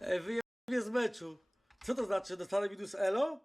Ej, wyjebie z meczu. Co to znaczy? Dostanę minus elo?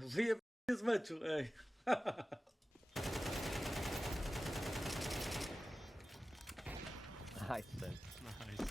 Wyjebie z meczu, ej. Nice. Nice.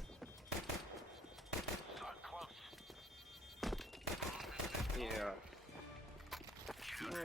Yeah.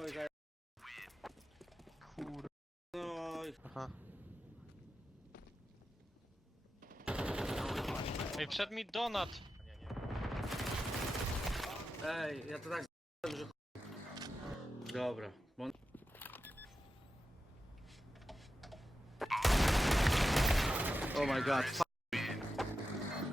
Oj, Aha. Ej, wszedł mi donat. Ej, ja to tak z***łem, że ch- Dobra. Bo... Oh my god. f-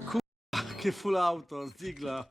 Kurwa, jakie full auto z Digla.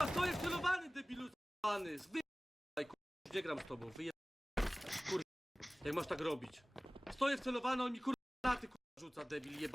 Kurwa, to jest celowany debilu celowany. Wyjebaj, kurwa, gdzie gram z tobą? Wyjebaj. Jak masz tak robić? Stoję wcelowany, on mi kurwa granaty kurwa rzuca, debil jeba.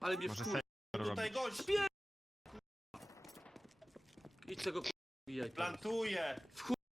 Ale mnie Może wkurwa. Tutaj gość Śpie... Idź tego kurwa bijaj teraz. plantuje.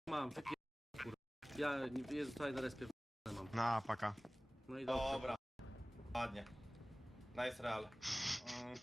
Mam, wypier... kurwa. Ja nie jest tutaj na respie w- mam. Na paka. No i dobrze. Dobra. Ładnie. Nice real. Mm.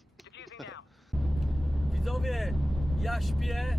Widzowie, ja śpię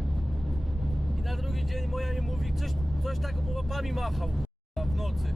i na drugi dzień moja mi mówi, coś, coś tak łapami machał nocy.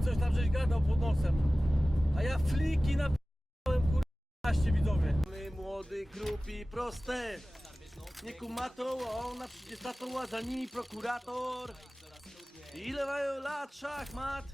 I coś tam żeś gadał pod nosem. A ja fliki napisałem kurwa widzowie. My młody, grupi, proste. Nie kumato, a ona przecież tatą, a za nimi prokurator. Ile mają lat szachmat?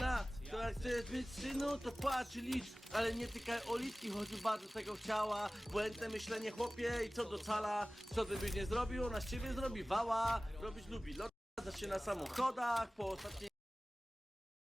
Lat? To jak chcesz być synu, to i licz Ale nie tykaj olitki, choć bardzo tego chciała Błędne myślenie chłopie i co do cala Co ty byś nie zrobił, ona z ciebie zrobi wała Robić lubi zacznie na samochodach Po ostatniej